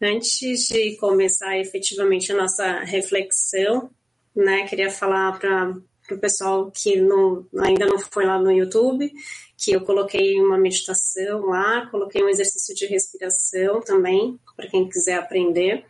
Antes de começar efetivamente a nossa reflexão, né, queria falar para o pessoal que não, ainda não foi lá no YouTube, que eu coloquei uma meditação lá, coloquei um exercício de respiração também, para quem quiser aprender.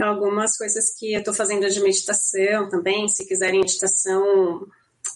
Algumas coisas que eu estou fazendo de meditação também, se quiserem meditação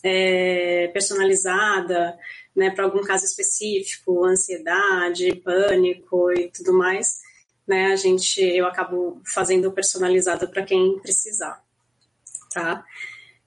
é, personalizada, né, para algum caso específico, ansiedade, pânico e tudo mais, né, a gente, eu acabo fazendo personalizada para quem precisar, tá?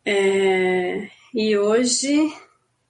É, e hoje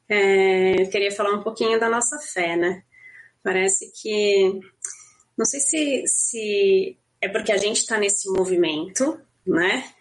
é, eu queria falar um pouquinho da nossa fé, né? Parece que, não sei se, se é porque a gente está nesse movimento, né?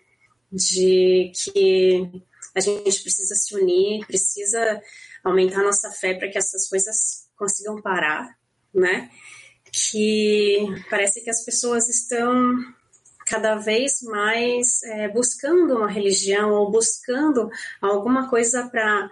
De que a gente precisa se unir, precisa aumentar nossa fé para que essas coisas consigam parar, né? Que parece que as pessoas estão cada vez mais é, buscando uma religião ou buscando alguma coisa para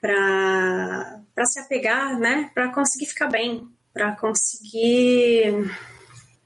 para se apegar, né? Para conseguir ficar bem, para conseguir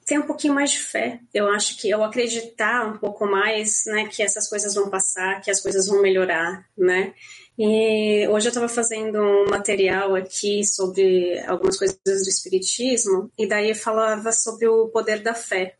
ter um pouquinho mais de fé. Eu acho que eu acreditar um pouco mais, né, que essas coisas vão passar, que as coisas vão melhorar, né? E hoje eu estava fazendo um material aqui sobre algumas coisas do espiritismo e daí falava sobre o poder da fé,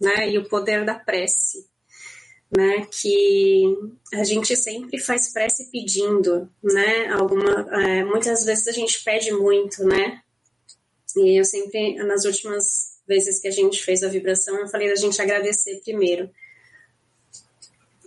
né, e o poder da prece, né, que a gente sempre faz prece pedindo, né, alguma, é, muitas vezes a gente pede muito, né, e eu sempre nas últimas vezes que a gente fez a vibração, eu falei da gente agradecer primeiro.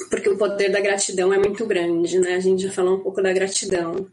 Porque o poder da gratidão é muito grande, né? A gente já falou um pouco da gratidão.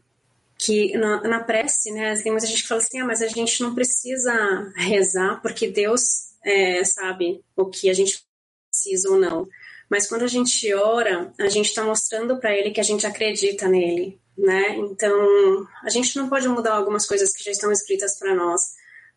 Que na, na prece, né, tem muita gente que fala assim: ah, mas a gente não precisa rezar porque Deus é, sabe o que a gente precisa ou não. Mas quando a gente ora, a gente está mostrando para Ele que a gente acredita nele, né? Então, a gente não pode mudar algumas coisas que já estão escritas para nós,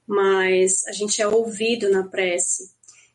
mas a gente é ouvido na prece.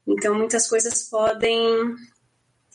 Então, muitas coisas podem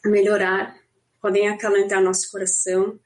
melhorar, podem acalentar nosso coração,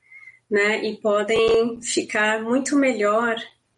né? E podem ficar muito melhor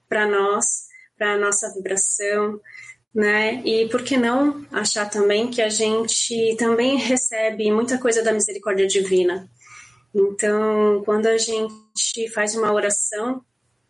para nós, para a nossa vibração, né? E por que não achar também que a gente também recebe muita coisa da misericórdia divina? Então, quando a gente faz uma oração,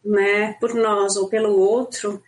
né, por nós ou pelo outro,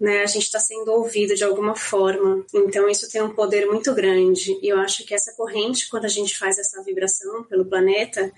né, a gente está sendo ouvido de alguma forma. Então, isso tem um poder muito grande. E eu acho que essa corrente, quando a gente faz essa vibração pelo planeta,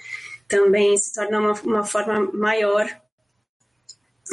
também se torna uma, uma forma maior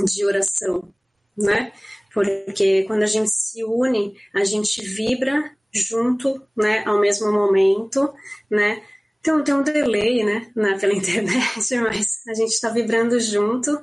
de oração, né? Porque quando a gente se une, a gente vibra junto, né, ao mesmo momento, né? Tem, tem um delay, né, na, pela internet, mas a gente está vibrando junto,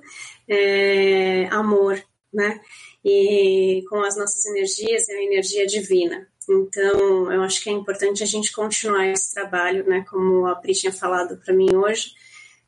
é, amor, né? E com as nossas energias é a energia divina. Então, eu acho que é importante a gente continuar esse trabalho, né? Como a Pri tinha falado para mim hoje,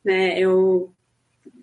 né? Eu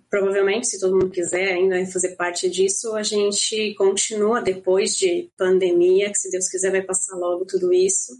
provavelmente, se todo mundo quiser ainda fazer parte disso, a gente continua depois de pandemia, que se Deus quiser vai passar logo tudo isso,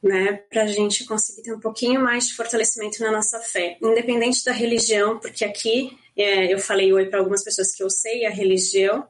né, para a gente conseguir ter um pouquinho mais de fortalecimento na nossa fé, independente da religião, porque aqui é, eu falei oi para algumas pessoas que eu sei a religião,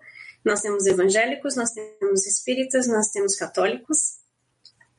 nós temos evangélicos, nós temos espíritas, nós temos católicos,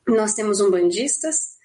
nós temos umbandistas,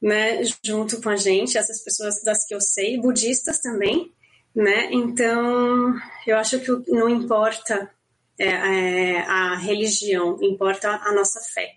né, junto com a gente, essas pessoas das que eu sei, budistas também, né? Então, eu acho que não importa é, é, a religião, importa a nossa fé.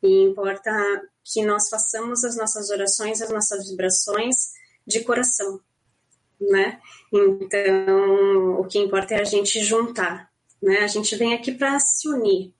E importa que nós façamos as nossas orações, as nossas vibrações de coração, né? Então, o que importa é a gente juntar, né? A gente vem aqui para se unir,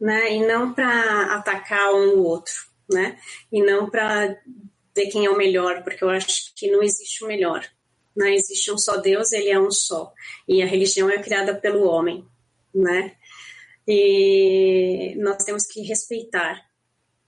né? E não para atacar um o outro, né? E não para ver quem é o melhor, porque eu acho que não existe o melhor. Né? Existe um só Deus, ele é um só. E a religião é criada pelo homem, né? E nós temos que respeitar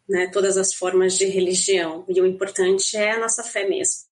né, todas as formas de religião. E o importante é a nossa fé mesmo.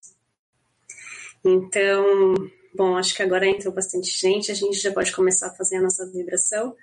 Então, Bom, acho que agora entrou bastante gente, a gente já pode começar a fazer a nossa vibração.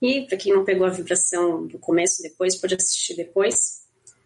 E para quem não pegou a vibração do começo, depois, pode assistir depois,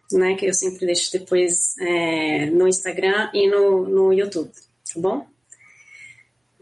né? Que eu sempre deixo depois é, no Instagram e no, no YouTube, tá bom?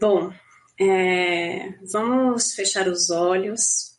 Bom, é, vamos fechar os olhos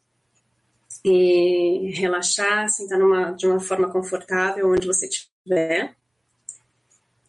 e relaxar, sentar numa, de uma forma confortável onde você estiver.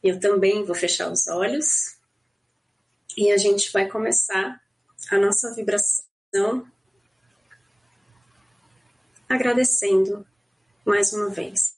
Eu também vou fechar os olhos e a gente vai começar a nossa vibração agradecendo mais uma vez.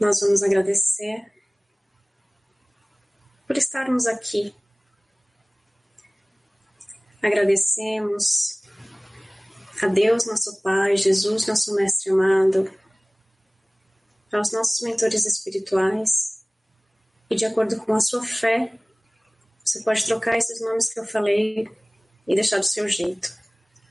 Nós vamos agradecer por estarmos aqui. Agradecemos a Deus, nosso Pai, Jesus, nosso Mestre amado, aos nossos mentores espirituais, e de acordo com a sua fé, você pode trocar esses nomes que eu falei e deixar do seu jeito.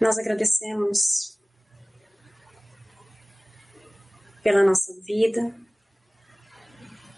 Nós agradecemos pela nossa vida,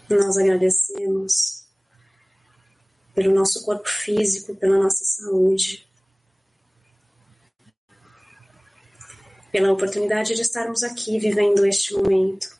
nós agradecemos pelo nosso corpo físico, pela nossa saúde, pela oportunidade de estarmos aqui vivendo este momento.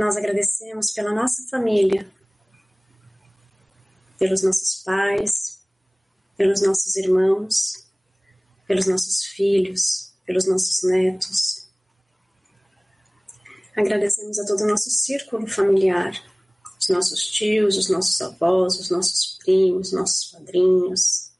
Nós agradecemos pela nossa família, pelos nossos pais, pelos nossos irmãos, pelos nossos filhos, pelos nossos netos. Agradecemos a todo o nosso círculo familiar, os nossos tios, os nossos avós, os nossos primos, nossos padrinhos.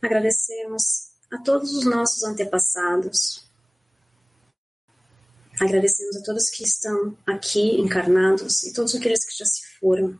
Agradecemos a todos os nossos antepassados. Agradecemos a todos que estão aqui encarnados e todos aqueles que já se foram.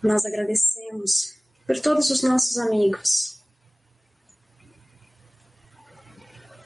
Nós agradecemos por todos os nossos amigos,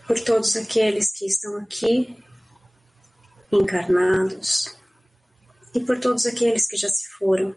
por todos aqueles que estão aqui encarnados e por todos aqueles que já se foram.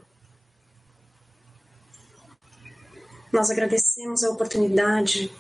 Nós agradecemos a oportunidade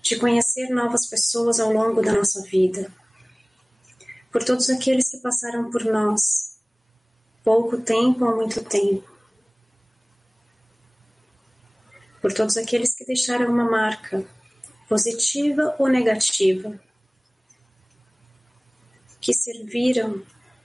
de conhecer novas pessoas ao longo da nossa vida, por todos aqueles que passaram por nós, pouco tempo ou muito tempo, por todos aqueles que deixaram uma marca, positiva ou negativa, que serviram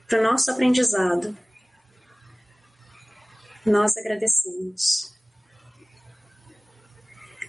para o nosso aprendizado. Nós agradecemos.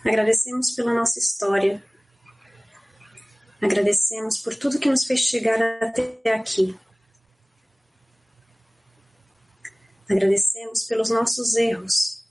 Agradecemos pela nossa história. Agradecemos por tudo que nos fez chegar até aqui. Agradecemos pelos nossos erros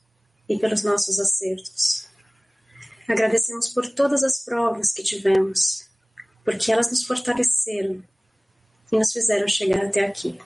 e pelos nossos acertos. Agradecemos por todas as provas que tivemos, porque elas nos fortaleceram e nos fizeram chegar até aqui.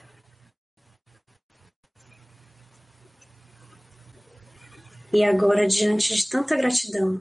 E agora, diante de tanta gratidão,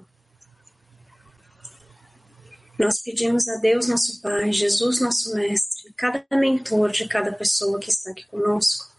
nós pedimos a Deus, nosso Pai, Jesus, nosso Mestre, cada mentor de cada pessoa que está aqui conosco,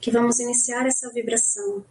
que vamos iniciar essa vibração.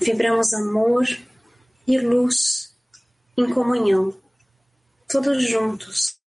Vibramos amor e luz em comunhão, todos juntos,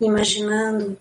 imaginando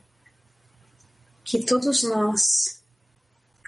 que todos nós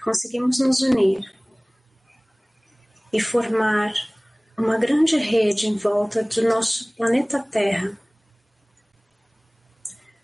conseguimos nos unir e formar uma grande rede em volta do nosso planeta Terra,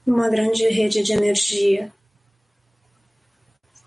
uma grande rede de energia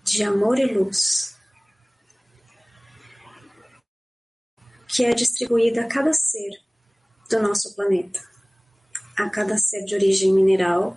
de amor e luz, que é distribuída a cada ser do nosso planeta, a cada ser de origem mineral,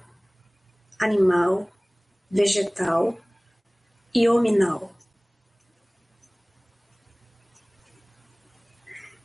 animal, vegetal e hominal.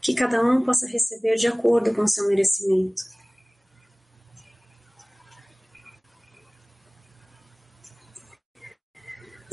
Que cada um possa receber de acordo com seu merecimento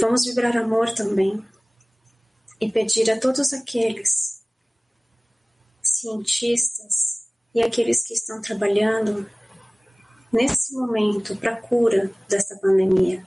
Vamos vibrar amor também e pedir a todos aqueles cientistas e aqueles que estão trabalhando nesse momento para a cura desta pandemia.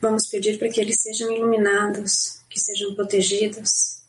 Vamos pedir para que eles sejam iluminados, que sejam protegidos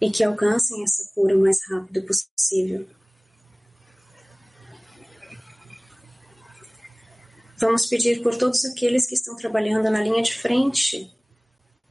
e que alcancem essa cura o mais rápido possível. Vamos pedir por todos aqueles que estão trabalhando na linha de frente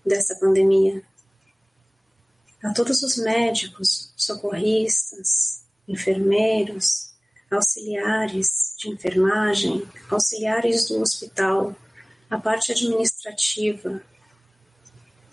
dessa pandemia, a todos os médicos, socorristas, enfermeiros, auxiliares de enfermagem, auxiliares do hospital, a parte administrativa,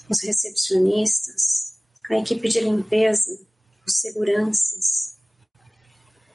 os recepcionistas, a equipe de limpeza, os seguranças,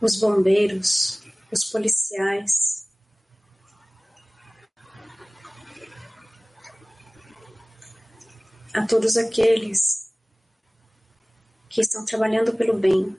os bombeiros, os policiais. A todos aqueles que estão trabalhando pelo bem,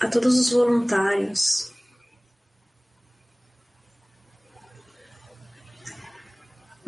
a todos os voluntários,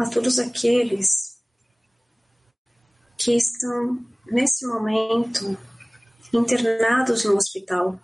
a todos aqueles que estão nesse momento internados no hospital.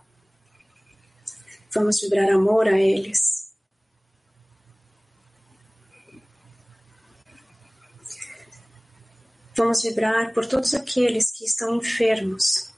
Vamos vibrar amor a eles. Vamos vibrar por todos aqueles que estão enfermos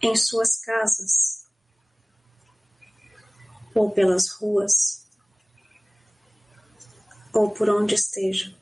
em suas casas ou pelas ruas ou por onde esteja.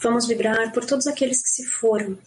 Vamos vibrar por todos aqueles que se foram,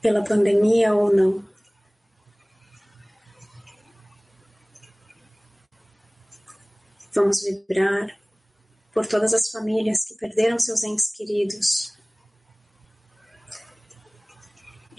pela pandemia ou não. Vamos vibrar por todas as famílias que perderam seus entes queridos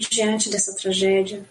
diante dessa tragédia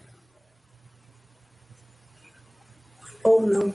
ou não.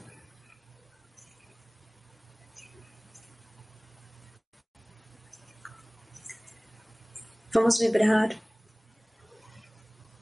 Vamos vibrar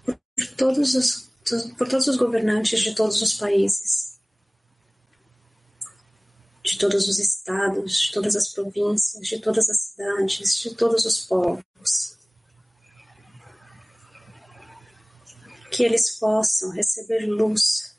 por todos os, por todos os governantes de todos os países, de todos os estados, de todas as províncias, de todas as cidades, de todos os povos. Que eles possam receber luz,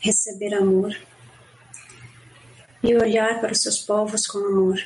receber amor e olhar para os seus povos com amor.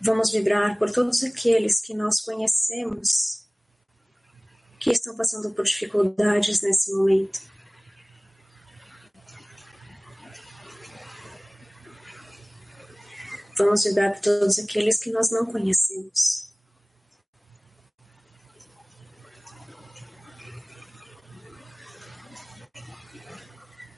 Vamos vibrar por todos aqueles que nós conhecemos que estão passando por dificuldades nesse momento. Vamos vibrar por todos aqueles que nós não conhecemos.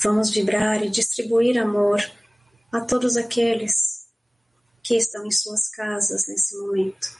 Vamos vibrar e distribuir amor a todos aqueles que estão em suas casas nesse momento.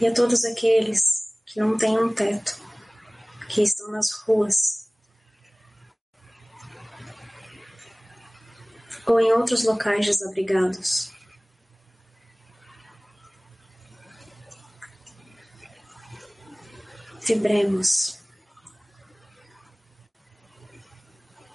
E a todos aqueles que não têm um teto, que estão nas ruas ou em outros locais desabrigados. Vibremos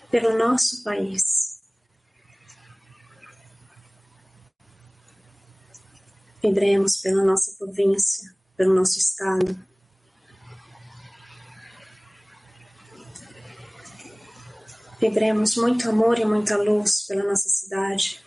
pelo nosso país. Vibremos pela nossa província, pelo nosso estado. Vibremos muito amor e muita luz pela nossa cidade,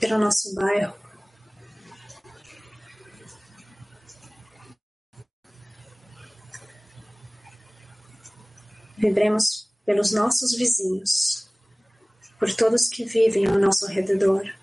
pelo nosso bairro. Vibremos pelos nossos vizinhos, por todos que vivem ao nosso redor.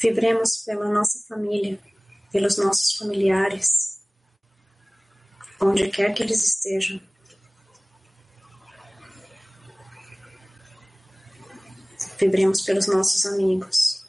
Vibremos pela nossa família, pelos nossos familiares, onde quer que eles estejam. Vibremos pelos nossos amigos.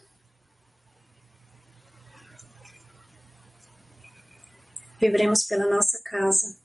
Vibremos pela nossa casa.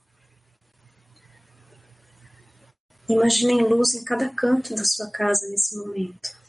Imaginem luz em cada canto da sua casa nesse momento.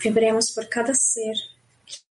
Vibremos por cada ser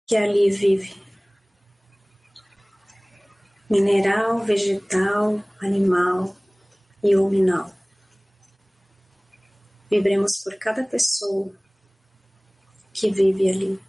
que ali vive. Mineral, vegetal, animal e hominal. Vibremos por cada pessoa que vive ali.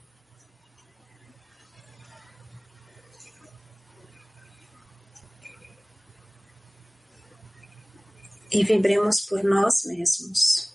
E vibremos por nós mesmos.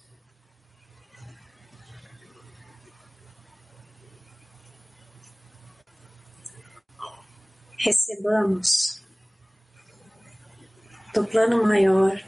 Recebamos do plano maior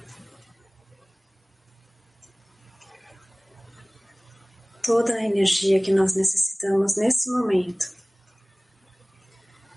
toda a energia que nós necessitamos nesse momento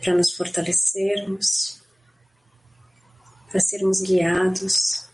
para nos fortalecermos, para sermos guiados.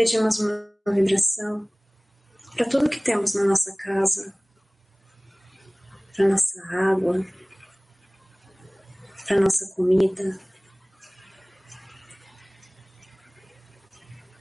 Pedimos uma vibração para tudo que temos na nossa casa, para nossa água, para nossa comida,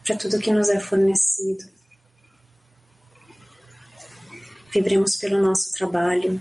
para tudo que nos é fornecido. Vibremos pelo nosso trabalho,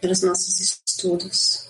pelos nossos estudos.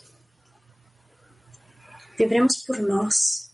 Vibremos por nós,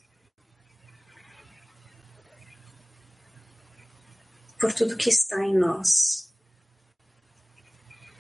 por tudo que está em nós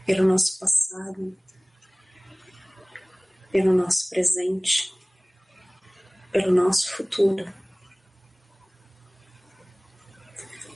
pelo nosso passado, pelo nosso presente, pelo nosso futuro.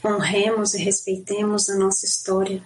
Honremos e respeitemos a nossa história.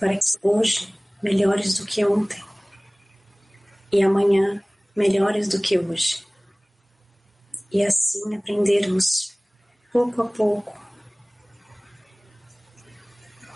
Para que hoje melhores do que ontem e amanhã melhores do que hoje. E assim aprendermos pouco a pouco,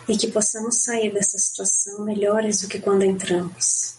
e que possamos sair dessa situação melhores do que quando entramos.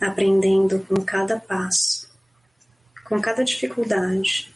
Aprendendo com cada passo, com cada dificuldade,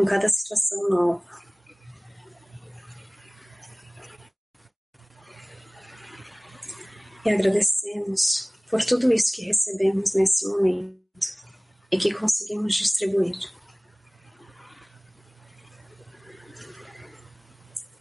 com cada situação nova. E agradecemos por tudo isso que recebemos nesse momento e que conseguimos distribuir.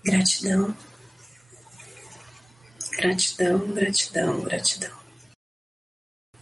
Gratidão, gratidão, gratidão, gratidão.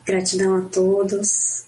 Gratidão a todos.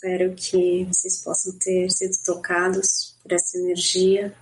Espero que vocês possam ter sido tocados por essa energia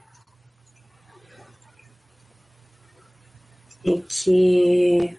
e que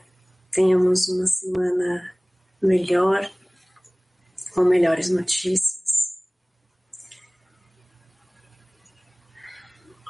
tenhamos uma semana melhor, com melhores notícias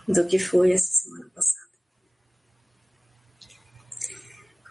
do que foi essa semana passada.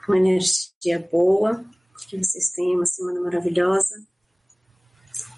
Uma energia boa, que vocês tenham uma semana maravilhosa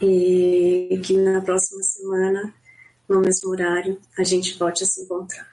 e que na próxima semana, no mesmo horário, a gente volte a se encontrar.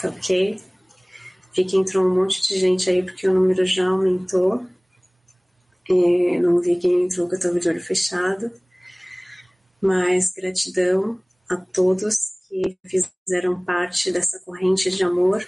Tá ok? Vi que entrou um monte de gente aí porque o número já aumentou. É, não vi quem entrou que eu estava de olho fechado. Mas gratidão a todos que fizeram parte dessa corrente de amor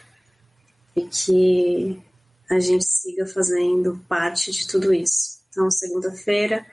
e que a gente siga fazendo parte de tudo isso. Então, segunda-feira,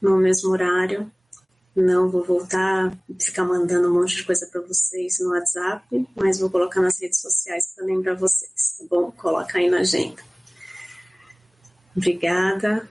no mesmo horário, não vou voltar ficar mandando um monte de coisa para vocês no WhatsApp, mas vou colocar nas redes sociais para lembrar vocês, tá bom? Coloca aí na agenda. Obrigada,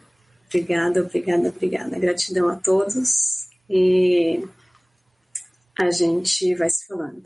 obrigada, obrigada, obrigada. Gratidão a todos e a gente vai se falando.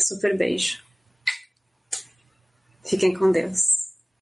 Super beijo. Fiquem com Deus.